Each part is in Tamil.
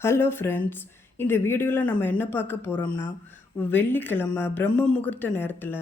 ஹலோ ஃப்ரெண்ட்ஸ் இந்த வீடியோவில் நம்ம என்ன பார்க்க போகிறோம்னா வெள்ளிக்கிழமை பிரம்ம முகூர்த்த நேரத்தில்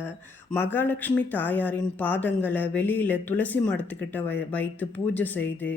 மகாலட்சுமி தாயாரின் பாதங்களை வெளியில் துளசி மடத்துக்கிட்ட வை வைத்து பூஜை செய்து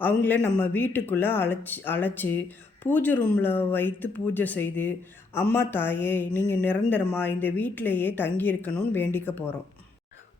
அவங்கள நம்ம வீட்டுக்குள்ளே அழைச்சி அழைச்சி பூஜை ரூமில் வைத்து பூஜை செய்து அம்மா தாயே நீங்கள் நிரந்தரமாக இந்த வீட்டிலையே தங்கி இருக்கணும்னு வேண்டிக்க போகிறோம்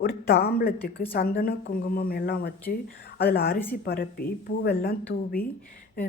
ஒரு தாம்பலத்துக்கு சந்தன குங்குமம் எல்லாம் வச்சு அதில் அரிசி பரப்பி பூவெல்லாம் தூவி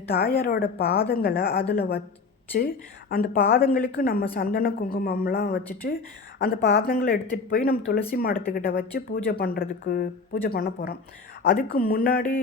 தாயாரோட பாதங்களை அதில் வச்சு அந்த பாதங்களுக்கு நம்ம சந்தன குங்குமம்லாம் வச்சுட்டு அந்த பாதங்களை எடுத்துகிட்டு போய் நம்ம துளசி மாடத்துக்கிட்ட வச்சு பூஜை பண்ணுறதுக்கு பூஜை பண்ண போகிறோம் அதுக்கு முன்னாடி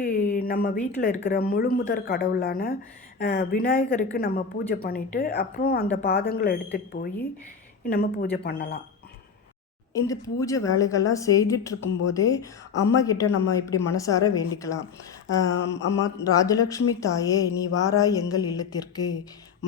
நம்ம வீட்டில் இருக்கிற முழுமுதற் கடவுளான விநாயகருக்கு நம்ம பூஜை பண்ணிவிட்டு அப்புறம் அந்த பாதங்களை எடுத்துகிட்டு போய் நம்ம பூஜை பண்ணலாம். இந்த பூஜை வேலைகள்லாம் செய்துட்டு இருக்கும்போதே அம்மா கிட்ட நம்ம இப்படி மனசார வேண்டிக்கலாம். அம்மா ராஜலக்ஷ்மி தாயே நீ வாராய் எங்கள் இல்லத்திற்கு.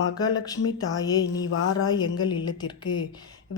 மகாலட்சுமி தாயே நீ வாராய் எங்கள் இல்லத்திற்கு.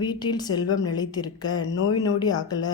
வீட்டில் செல்வம் நிலைத்திருக்க நோய் நொடி அகல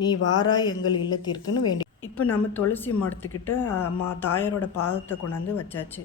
நீ வாராய் எங்கள் இல்லத்திற்குன்னு வேண்டி இப்போ நம்ம துளசி மடத்துக்கிட்ட அம்மா தாயாரோட பாதத்தை கொண்டாந்து வச்சாச்சு.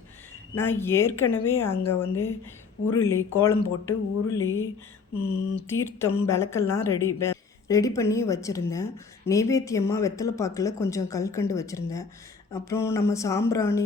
நான் ஏற்கனவே அங்கே வந்து உருளி கோலம் போட்டு உருளி தீர்த்தம் விளக்கெல்லாம் ரெடி ரெடி பண்ணி வச்சுருந்தேன். நெய்வேத்தியமாக வெத்தலை பாக்கில் கொஞ்சம் கல்கண்டு வச்சுருந்தேன். அப்புறம் நம்ம சாம்பிராணி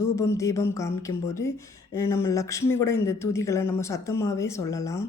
தூபம் தீபம் காமிக்கும்போது நம்ம லக்ஷ்மி கூட இந்த தூதிகளை நம்ம சத்தமாகவே சொல்லலாம்.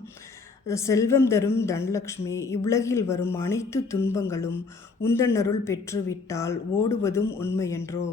செல்வம் தரும் தனலக்ஷ்மி இவ்வுலகில் வரும் அனைத்து துன்பங்களும் உந்தனருள் பெற்றுவிட்டால் ஓடுவதும் உண்மையென்றோ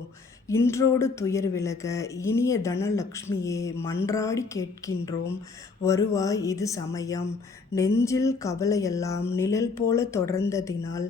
இன்றோடு துயர் விலக இனிய தனலக்ஷ்மியே மன்றாடி கேட்கின்றோம் வருவாய் இது சமயம். நெஞ்சில் கவலையெல்லாம் நிழல் போல தொடர்ந்ததினால்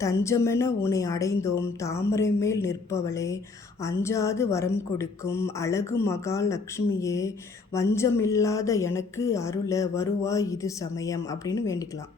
தஞ்சமென உன்னை அடைந்தோம் தாமரை மேல் நிற்பவளே. அஞ்சாது வரம் கொடுக்கும் அழகு மகாலட்சுமியே வஞ்சமில்லாத எனக்கு அருள வருவாய் இது சமயம் அப்படின்னு வேண்டிக்கலாம்.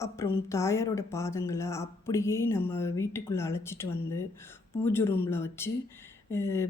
அப்புறம் தாயாரோட பாதங்களை அப்படியே நம்ம வீட்டுக்குள்ளே அழைச்சிட்டு வந்து பூஜை ரூமில் வச்சு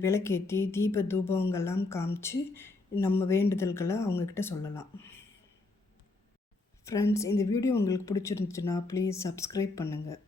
விளக்கேற்றி தீப தூபங்கள்லாம் காமிச்சு நம்ம வேண்டுதல்களை அவங்கக்கிட்ட சொல்லலாம். ஃப்ரெண்ட்ஸ் இந்த வீடியோ உங்களுக்கு பிடிச்சிருந்துச்சுன்னா ப்ளீஸ் சப்ஸ்கிரைப் பண்ணுங்கள்